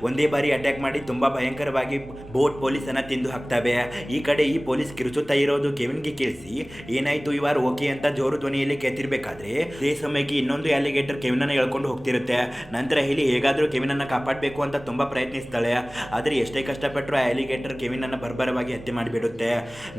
ಒಂದೇ ಬಾರಿ ಅಟ್ಯಾಕ್ ಮಾಡಿ ತುಂಬ ಭಯಂಕರವಾಗಿ ಬೋಟ್ ಪೊಲೀಸನ್ನು ತಿಂದು ಹಾಕ್ತವೆ. ಈ ಕಡೆ ಈ ಪೊಲೀಸ್ ಕಿರುಚುತ್ತಾ ಇರೋದು ಕೆವಿನ್ಗೆ ಕೇಳಿಸಿ, ಏನಾಯಿತು ಇವಾರ ಓಕೆ ಅಂತ ಜೋರು ಧ್ವನಿಯಲ್ಲಿ ಕೇಳ್ತಿರ್ಬೇಕಾದ್ರೆ ಅದೇ ಸಮಯಕ್ಕೆ ಇನ್ನೊಂದು ಅಲಿಗೇಟರ್ ಕೆವಿನನ್ನ ಎಳ್ಕೊಂಡು ಹೋಗ್ತಿರುತ್ತೆ. ನಂತರ ಹೇಳಿ ಹೇಗಾದರೂ ಕೆವಿನನ್ನ ಕಾಪಾಡಬೇಕು ಅಂತ ತುಂಬ ಪ್ರಯತ್ನಿಸ್ತಾಳೆ. ಆದರೆ ಎಷ್ಟೇ ಕಷ್ಟಪಟ್ಟರು ಆ ಅಲಿಗೇಟರ್ ಕೆವಿನನ್ನ ಬರ್ಬರವಾಗಿ ಹತ್ಯೆ ಮಾಡಿಬಿಡುತ್ತೆ.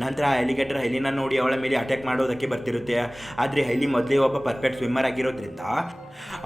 ನಂತರ ಆ ಅಲಿಗೇಟರ್ ಹೈಲಿನ ನೋಡಿ ಅವಳ ಮೇಲೆ ಅಟ್ಯಾಕ್ ಮಾಡೋದಕ್ಕೆ ಬರ್ತಿರುತ್ತೆ. ಆದರೆ ಹೈಲಿ ಮೊದಲೇ ಒಬ್ಬ ಪರ್ಫೆಕ್ಟ್ ಸ್ವಿಮ್ಮರ್ ಆಗಿರೋದ್ರಿಂದ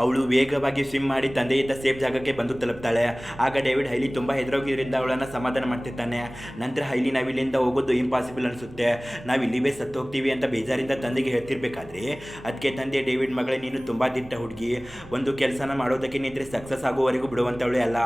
ಅವಳು ವೇಗವಾಗಿ ಸ್ವಿಮ್ ಮಾಡಿ ತಂದೆಯಿಂದ ಸೇಫ್ ಜಾಗಕ್ಕೆ ಬಂದು ತಲುಪ್ತಾಳೆ. ಆಗ ಡೇವಿಡ್ ಹೈಲಿ ತುಂಬ ಹೆದರೋಗಿದ್ರಿಂದ ಅವಳನ್ನು ಸಮಾಧಾನ ಮಾಡ್ತಿರ್ತಾನೆ. ನಂತರ ಹೈಲಿ ನಾವಿಲ್ಲಿಂದ ಹೋಗೋದು ಇಂಪಾಸಿಬಲ್ ಅನಿಸುತ್ತೆ. ನಾವು ಇಲ್ಲಿವೇ ಸತ್ತು ಹೋಗ್ತೀವಿ ಅಂತ ಬೇಜಾರಿಂದ ತಂದೆಗೆ ಹೇಳ್ತಿರ್ಬೇಕಾದ್ರೆ ಅದಕ್ಕೆ ತಂದೆ ಡೇವಿಡ್ ಮಗಳೇ, ನೀನು ತುಂಬ ದಿಟ್ಟ ಹುಡುಗಿ. ಒಂದು ಕೆಲಸನ ಮಾಡೋದಕ್ಕೆ ನಿಂತರೆ ಸಕ್ಸಸ್ ಆಗೋವರೆಗೂ ಬಿಡುವಂಥವಳೇ ಅಲ್ಲ.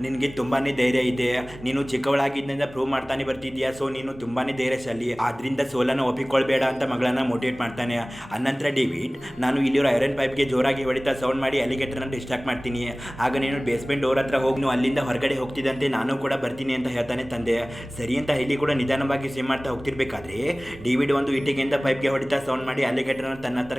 ನಿನಗೆ ತುಂಬಾ ಧೈರ್ಯ ಇದೆ. ನೀನು ಚಿಕ್ಕವಳಾಗಿದ್ದರಿಂದ ಪ್ರೂವ್ ಮಾಡ್ತಾನೆ ಬರ್ತಿದ್ಯಾ ಸೊ ನೀನು ತುಂಬಾ ಧೈರ್ಯಶಾಲಿ. ಆದ್ರಿಂದ ಸೋಲನ್ನು ಒಪ್ಪಿಕೊಳ್ಬೇಡ ಅಂತ ಮಗಳನ್ನ ಮೋಟಿವೇಟ್ ಮಾಡ್ತಾನೆ. ಅನಂತರ ಡೇವಿಡ್, ನಾನು ಇಲ್ಲಿರೋ ಐರನ್ ಪೈಪ್ಗೆ ಜೋರಾಗಿ ಹೊಡಿತಾ ಸೌಂಡ್ ಮಾಡಿ ಅಲಿಗೇಟರ್ನ ಡಿಸ್ಟ್ರಾಕ್ಟ್ ಮಾಡ್ತೀನಿ. ಆಗ ನೀನು ಬೇಸ್ಮೆಂಟ್ ಡೋರ್ ಹತ್ರ ಹೋಗಿ ಅಲ್ಲಿಂದ ಹೊರಗಡೆ ಹೋಗ್ತಿದ್ದಂತೆ ನಾನು ಕೂಡ ಬರ್ತೀನಿ ಅಂತ ಹೇಳ್ತಾನೆ ತಂದೆ. ಸರಿ ಅಂತ ಇಲ್ಲಿ ಕೂಡ ನಿಧಾನವಾಗಿ ಸ್ವಿಮ್ ಮಾಡ್ತಾ ಹೋಗ್ತಿರ್ಬೇಕಾದ್ರೆ, ಡೆವಿಡ್ ಒಂದು ಇಟ್ಟಿಗೆಯಿಂದ ಪೈಪ್ಗೆ ಹೊಡಿತಾ ಸೌಂಡ್ ಮಾಡಿ ಅಲಿಗೇಟರ್ನ ತನ್ನ ಹತ್ರ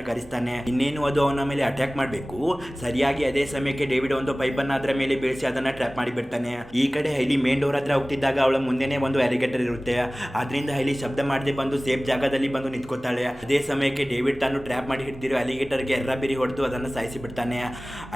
ಕರೆಸ್ತಾನೆ. ಇನ್ನೇನು ಅದು ಅವನ ಮೇಲೆ ಅಟ್ಯಾಕ್ ಮಾಡಬೇಕು. ಸರಿಯಾಗಿ ಅದೇ ಸಮಯಕ್ಕೆ ಡೇವಿಡ್ ಒಂದು ಪೈಪನ್ನು ಅದರ ಮೇಲೆ ಬೀಳಿಸಿ ಅದನ್ನ ಟ್ರ್ಯಾಪ್ ಮಾಡಿ ಬಿಡ್ತಾನೆ. ಈ ಕಡೆ ಹೈಲಿ ಮೇನ್ ಡೋರ್ ಹತ್ರ ಹೋಗ್ತಿದ್ದಾಗ ಅವಳ ಮುಂದೆನೇ ಒಂದು ಅಲಿಗೇಟರ್ ಇರುತ್ತೆ. ಅದರಿಂದ ಹೈಲಿ ಶಬ್ದ ಮಾಡದೆ ಬಂದು ಸೇಫ್ ಜಾಗದಲ್ಲಿ ಬಂದು ನಿಂತ್ಕೋತಾಳೆ ಅದೇ ಸಮಯಕ್ಕೆ ಡೇವಿಡ್ ತಾನು ಟ್ರ್ಯಾಪ್ ಮಾಡಿ ಹಿಡಿದಿರೋ ಅಲಿಗೇಟರ್ಗೆ ಎರ್ರ ಬಿರಿ ಹೊಡೆದು ಅದನ್ನು ಸಾಯಿಸಿ ಬಿಡ್ತಾನೆ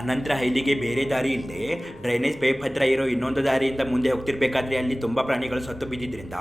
ಅನಂತರ ಹೈಲಿಗೆ ಬೇರೆ ದಾರಿ ಇಲ್ಲದೆ ಡ್ರೈನೇಜ್ ಪೈಪ್ ಹತ್ರ ಇರೋ ಇನ್ನೊಂದು ದಾರಿಯಿಂದ ಮುಂದೆ ಹೋಗ್ತಿರ್ಬೇಕಾದ್ರೆ ಅಲ್ಲಿ ತುಂಬಾ ಪ್ರಾಣಿಗಳು ಸತ್ತು ಬಿದ್ದಿದ್ರಿಂದ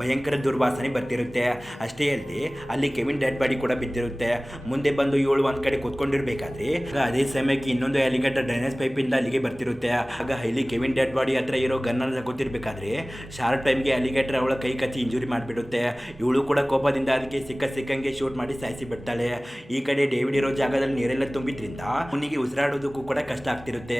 ಭಯಂಕರ ದುರ್ವಾಸನೆ ಬರ್ತಿರುತ್ತೆ. ಅಷ್ಟೇ ಅಲ್ಲದೆ ಅಲ್ಲಿ ಕೆವಿನ್ ಡೆಡ್ ಬಾಡಿ ಕೂಡ ಬಿದ್ದಿರುತ್ತೆ. ಮುಂದೆ ಬಂದು ಇವಳು ಒಂದ್ ಕಡೆ ಕೂತ್ಕೊಂಡಿರ್ಬೇಕಾದ್ರೆ, ಆಗ ಅದೇ ಸಮಯಕ್ಕೆ ಇನ್ನೊಂದು ಅಲಿಗೇಟರ್ ಡ್ರೈನೇಜ್ ಪೈಪ್ ಇಂದ ಅಲ್ಲಿಗೆ ಬರ್ತಿರುತ್ತೆ. ಆಗ ಹೈಲಿ ಕೆವಿನ್ ಡೆಡ್ ಬಾಡಿ ಹತ್ರ ಇರೋ ಗನ್ನ ಗೊತ್ತಿರ್ಬೇಕಾದ್ರೆ ಶಾರ್ಟ್ ಟೈಮ್ಗೆ ಅಲಿಗೇಟರ್ ಅವಳ ಕೈ ಕಚ್ಚಿ ಇಂಜುರಿ ಮಾಡಿಬಿಡುತ್ತೆ. ಇವಳು ಕೂಡ ಕೋಪದಿಂದ ಅದಕ್ಕೆ ಸಿಕ್ಕ ಸಿಕ್ಕಂಗೆ ಶೂಟ್ ಮಾಡಿ ಸಾಯಿಸಿ ಬಿಡ್ತಾಳೆ. ಈ ಕಡೆ ಡೇವಿಡ್ ಇರೋ ಜಾಗದಲ್ಲಿ ನೀರೆಲ್ಲ ತುಂಬಿದ್ರಿಂದ ಅವನಿಗೆ ಉಸಿರಾಡೋದಕ್ಕೂ ಕೂಡ ಕಷ್ಟ ಆಗ್ತಿರುತ್ತೆ.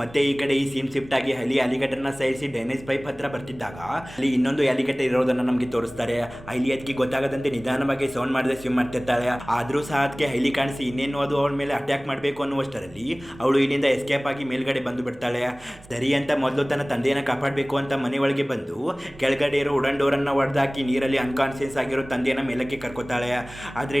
ಮತ್ತೆ ಈ ಕಡೆ ಈ ಸೀಮ್ ಶಿಫ್ಟ್ ಆಗಿ ಹಲಿ ಅಲಿಗೇಟರ್ನ ಸೈಸಿ ಡ್ರೈನೇಜ್ ಪೈಪ್ ಹತ್ರ ಬರ್ತಿದ್ದಾಗ, ಅಲ್ಲಿ ಇನ್ನೊಂದು ಅಲಿಗೇಟರ್ ಇರೋದನ್ನ ನಮಗೆ ತೋರಿಸ್ತಾರೆ. ಹೈಲಿ ಅದಕ್ಕೆ ಗೊತ್ತಾಗದಂತೆ ನಿಧಾನವಾಗಿ ಸೌಂಡ್ ಮಾಡದೆ ಸ್ವಿಮ್ ಮಾಡ್ತಿರ್ತಾಳೆ. ಆದ್ರೂ ಸಹ ಅದಕ್ಕೆ ಹೈಲಿ ಕಾಣಿಸಿ ಇನ್ನೇನು ಅದು ಅವಳ ಮೇಲೆ ಅಟ್ಯಾಕ್ ಮಾಡಬೇಕು ಅನ್ನುವಷ್ಟರಲ್ಲಿ ಅವಳು ಇಲ್ಲಿಂದ ಎಸ್ಕೇಪ್ ಆಗಿ ಮೇಲ್ಗಡೆ ಬಂದು ಬಿಡ್ತಾಳೆ. ಸರಿ ಅಂತ ಮೊದಲು ತನ್ನ ತಂದೆಯನ್ನ ಕಾಪಾಡಬೇಕು ಅಂತ ಮನೆ ಒಳಗೆ ಬಂದು ಕೆಳಗಡೆ ಇರೋ ಉಡನ್ ಡೋರನ್ನ ಹೊಡೆದಾಕಿ ನೀರಲ್ಲಿ ಅನ್ಕಾನ್ಸಿಯಸ್ ಆಗಿರೋ ತಂದೆಯನ್ನ ಮೇಲಕ್ಕೆ ಕರ್ಕೋತಾಳೆ. ಆದ್ರೆ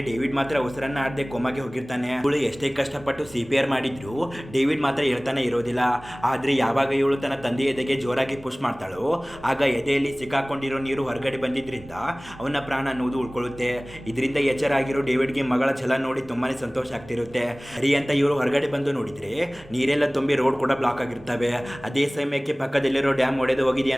ಡೇವಿಡ್ ಮಾತ್ರ ಉಸಿರನ್ನ ಆಡದೆ ಕೋಮಾಗೆ ಹೋಗಿರ್ತಾನೆ. ಅವಳು ಎಷ್ಟೇ ಕಷ್ಟಪಟ್ಟು ಸಿ ಪಿ ಆರ್ ಮಾಡಿದ್ರು ಡೇವಿಡ್ ಮಾತ್ರ ಹೇಳ್ತಾನೆ ಇರೋದಿಲ್ಲ. ಆದ್ರೆ ಯಾವಾಗ ಇವಳು ತನ್ನ ತಂದೆ ಎದೆಗೆ ಜೋರಾಗಿ ಪುಷ್ ಮಾಡ್ತಾಳೋ, ಆಗ ಎದೆಯಲ್ಲಿ ಸಿಕ್ಕಾಕೊಂಡಿರೋ ನೀರು ಹೊರಗಡೆ ಬಂದಿದ್ರಿಂದ ಅವನ ಪ್ರಾಣ ಅನ್ನೋದು ಉಳ್ಕೊಳ್ಳುತ್ತೆ. ಇದರಿಂದ ಎಚ್ಚರಾಗಿರೋ ಡೇವಿಡ್ಗೆ ಮಗಳ ಛಲ ನೋಡಿ ತುಂಬಾನೇ ಸಂತೋಷ ಆಗ್ತಿರುತ್ತೆ ಸರಿ ಅಂತ ಇವರು ಹೊರಗಡೆ ಬಂದು ನೋಡಿದ್ರೆ ನೀರೆಲ್ಲ ತುಂಬಿ ರೋಡ್ ಕೂಡ ಬ್ಲಾಕ್ ಆಗಿರ್ತವೆ. ಅದೇ ಸಮಯಕ್ಕೆ ಪಕ್ಕದಲ್ಲಿರೋ ಡ್ಯಾಮ್ ಒಡೆದು ಹೋಗಿದೆ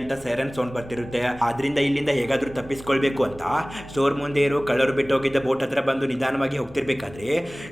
ಅಂತ ಸೈರನ್ ಸೌಂಡ್ ಬರ್ತಿರುತ್ತೆ. ಆದ್ರಿಂದ ಇಲ್ಲಿಂದ ಹೇಗಾದ್ರೂ ತಪ್ಪಿಸ್ಕೊಳ್ಬೇಕು ಅಂತ ಸ್ಟೋರ್ ಮುಂದೆ ಇರೋ ಕಳ್ಳರು ಬಿಟ್ಟು ಹೋಗಿದ್ದ ಬೋಟ್ ಹತ್ರ ಬಂದು ನಿಧಾನವಾಗಿ ಹೋಗ್ತಿರ್ಬೇಕಾದ್ರೆ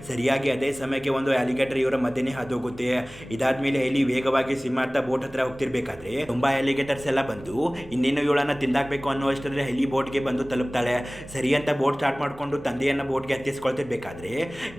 ಸರಿಯಾಗಿ ಅದೇ ಸಮಯಕ್ಕೆ ಒಂದು ಆಲಿಗೇಟರ್ ಇವರ ಮಧ್ಯೆ ಹಾದೋಗುತ್ತೆ. ಇದಾದ್ಮೇಲೆ ಇಲ್ಲಿ ವೇಗವಾಗಿ ಸ್ವಿಮ್ ಮಾಡ್ತಾ ಬೋಟ್ ಹತ್ರ ಹೋಗ್ತಿರ್ಬೇಕಾದ್ರೆ ತುಂಬಾ ಅಲಿಗೇಟರ್ಸ್ ಎಲ್ಲ ಬಂದು ಇನ್ನೇನು ಇವಳನ್ನ ತಿಂದಾಕ್ಬೇಕು ಅನ್ನುವಷ್ಟರಲ್ಲಿ ಹೆಲಿ ಬೋಟ್ಗೆ ಬಂದು ತಲುಪ್ತಾಳೆ. ಸರಿ ಅಂತ ಬೋಟ್ ಸ್ಟಾರ್ಟ್ ಮಾಡ್ಕೊಂಡು ತಂದೆಯನ್ನ ಬೋಟ್ಗೆ ಹತ್ತಿಸ್ಕೊಳ್ತಿರ್ಬೇಕಾದ್ರೆ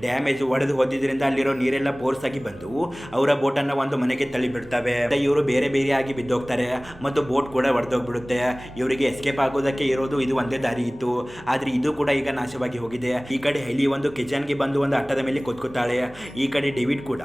ಡ್ಯಾಮೇಜ್ ಒಡೆದು ಹೋದಿದ್ರಿಂದ ಅಲ್ಲಿರೋ ನೀರೆಲ್ಲ ಪೋರ್ಸ್ ಆಗಿ ಬಂದು ಅವರ ಬೋಟನ್ನ ಒಂದು ಮನೆಗೆ ತಳ್ಳಿ ಬಿಡ್ತವೆ ಇವರು ಬೇರೆ ಬೇರೆ ಆಗಿ ಬಿದ್ದೋಗ್ತಾರೆ. ಮತ್ತು ಬೋಟ್ ಕೂಡ ಒಡೆದೋಗ್ಬಿಡುತ್ತೆ. ಇವರಿಗೆ ಎಸ್ಕೇಪ್ ಆಗೋದಕ್ಕೆ ಇರೋದು ಇದು ಒಂದೇ ದಾರಿ ಇತ್ತು. ಆದ್ರೆ ಇದು ಕೂಡ ಈಗ ನಾಶವಾಗಿ ಹೋಗಿದೆ. ಈ ಕಡೆ ಹೆಲಿ ಒಂದು ಕಿಚನ್ಗೆ ಬಂದು ಒಂದು ಅಟ್ಟದ ಮೇಲೆ ಕೂತ್ಕೋತಾಳೆ ಈ ಕಡೆ ಡೇವಿಡ್ ಕೂಡ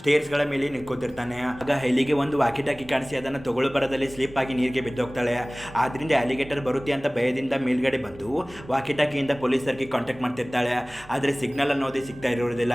ಸ್ಟೇರ್ಸ್ಗಳ ಮೇಲೆ ನಿಂತ್ಕೋತಿರ್ತಾನೆ ಆಗ ಹೆಲಿಗೆ ಒಂದು ವಾಕಿಟಾಕಿ ಕಾಣಿಸಿ ಅದನ್ನ ತಗೊಳ್ಳೋ ಬರದಲ್ಲಿ ಸ್ಲಿಪ್ ಆಗಿ ನೀರಿಗೆ ಬಿದ್ದೋಗ್ತಾಳೆ. ಆದ್ರಿಂದ ಅಲಿಗೇಟರ್ ಬರುತ್ತೆ ಅಂತ ಭಯದಿಂದ ಮೇಲ್ಗಡೆ ಬಂದು ವಾಕಿಟಾಕಿಯಿಂದ ಪೊಲೀಸರಿಗೆ ಕಾಂಟ್ಯಾಕ್ಟ್ ಮಾಡ್ತಿರ್ತಾಳೆ. ಆದ್ರೆ ಸಿಗ್ನಲ್ ಅನ್ನೋದೇ ಸಿಗ್ತಾ ಇರೋದಿಲ್ಲ.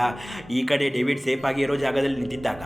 ಈ ಕಡೆ ಡೇವಿಡ್ ಸೇಫ್ ಆಗಿ ಇರೋ ಜಾಗದಲ್ಲಿ ನಿಂತಿದ್ದಾಗ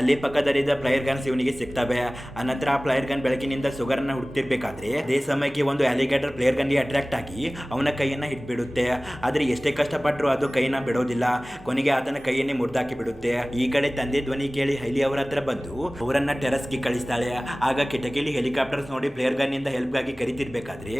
ಅಲ್ಲೇ ಪಕ್ಕದಲ್ಲಿದ್ದ ಪ್ಲೇಯರ್ ಗನ್ಸ್ ಇವನಿಗೆ ಸಿಗ್ತವೆ. ಅನಂತರ ಪ್ಲೇಯರ್ ಗನ್ ಬೆಳಕಿನಿಂದ ಸುಗರನ್ನ ಹುಡುಕ್ತಿರ್ಬೇಕಾದ್ರೆ ಅದೇ ಸಮಯಕ್ಕೆ ಒಂದು ಅಲಿಗೇಟರ್ ಪ್ಲೇಯರ್ ಗನ್ಗೆ ಅಟ್ರಾಕ್ಟ್ ಆಗಿ ಅವನ ಕೈಯನ್ನ ಹಿಡ್ಬಿಡುತ್ತೆ. ಆದ್ರೆ ಎಷ್ಟೇ ಕಷ್ಟಪಟ್ಟರು ಅದು ಕೈನ ಬಿಡೋದಿಲ್ಲ. ಕೊನೆಗೆ ಆತನ ಕೈಯನ್ನೇ ಮುರಿದಾಕಿ ಬಿಡುತ್ತೆ ಈ ಕಡೆ ತಂದೆ ಧ್ವನಿ ಕೇಳಿ ಹೈಲಿ ಅವರ ಹತ್ರ ಬಂದು ಅವರನ್ನ ಟೆರಸ್ಗೆ ಕಳಿಸ್ತಾಳೆ. ಆಗ ಕಿಟಕಿಲಿ ಹೆಲಿಕಾಪ್ಟರ್ಸ್ ನೋಡಿ ಪ್ಲೇಯರ್ ಗನ್ ಇಂದ ಹೆಲ್ಪ್ ಆಗಿ ಕರಿತಿರ್ಬೇಕಾದ್ರೆ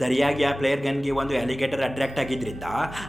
ಸರಿಯಾಗಿ ಆ ಪ್ಲೇಯರ್ ಗನ್ಗೆ ಒಂದು ಅಲಿಗೇಟರ್ ಅಟ್ರಾಕ್ಟ್ ಆಗಿದ್ರಿಂದ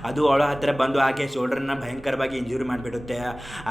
ಅದು ಅವಳ ಹತ್ರ ಬಂದು ಆಕೆ ಶೋಲ್ಡರ್ನ ಭಯಂಕರವಾಗಿ ಇಂಜುರಿ ಮಾಡಿಬಿಡುತ್ತೆ.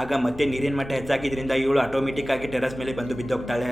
ಆಗ ಮತ್ತೆ ನೀರಿನ ಮಟ್ಟ ಹೆಚ್ಚಾಗಿದ್ದರಿಂದ ಇವಳು ಆಟೋಮೆಟಿಕ್ ಆಗಿ ಟೆರಸ್ ಮೇಲೆ ಬಂದು ಬಿದ್ದೋಗ್ತಾಳೆ.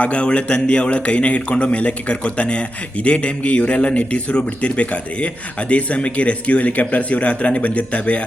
ಆಗ ಅವಳ ತಂದೆ ಅವಳ ಕೈನ ಹಿಡ್ಕೊಂಡು ಮೇಲಕ್ಕೆ ಕರ್ಕೊತಾನೆ. ಇದೇ ಟೈಮ್ಗೆ ಇವರೆಲ್ಲ ನೆಟ್ಟಿಸರು ಬಿಡ್ತಿರ್ಬೇಕಾದ್ರೆ ಅದೇ ಸಮಯಕ್ಕೆ ರೆಸ್ಕ್ಯೂ ಹೆಲಿಕಾಪ್ಟರ್ಸ್ ಇವರ ಹತ್ರನೇ ಬಂದಿರ್ತವೆ.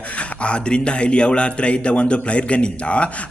ಆದ್ರಿಂದ ಹೈಲಿ ಅವಳ ಹತ್ರ ಇದ್ದ ಒಂದು ಫ್ಲೈರ್ ಗನ್ನಿಂದ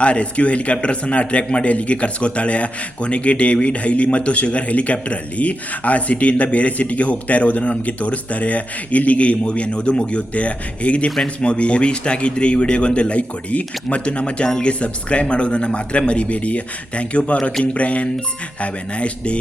ಆ ರೆಸ್ಕ್ಯೂ ಹೆಲಿಕಾಪ್ಟರ್ಸ್ ಅನ್ನ ಅಟ್ರಾಕ್ಟ್ ಮಾಡಿ ಅಲ್ಲಿಗೆ ಕರ್ಸ್ಕೊತಾಳೆ. ಕೊನೆಗೆ ಡೇವಿಡ್, ಹೈಲಿ ಮತ್ತು ಶುಗರ್ ಹೆಲಿಕಾಪ್ಟರ್ ಅಲ್ಲಿ ಆ ಸಿಟಿಯಿಂದ ಬೇರೆ ಸಿಟಿಗೆ ಹೋಗ್ತಾ ಇರೋದನ್ನು ನಮಗೆ ತೋರಿಸ್ತಾರೆ. ಇಲ್ಲಿಗೆ ಈ ಮೂವಿ ಅನ್ನೋದು ಮುಗಿಯುತ್ತೆ. ಹೇಗಿದೆ ಫ್ರೆಂಡ್ಸ್ ಮೂವಿ ಮೂವಿ ಇಷ್ಟ ಆಗಿದ್ರೆ ಈ ವಿಡಿಯೋಗೆ ಒಂದು ಲೈಕ್ ಕೊಡಿ ಮತ್ತು ನಮ್ಮ ಚಾನಲ್ಗೆ ಸಬ್ಸ್ಕ್ರೈಬ್ ಮಾಡೋದನ್ನು ಮಾತ್ರ ಮರಿಬೇಡಿ. Thank you for watching friends have a nice day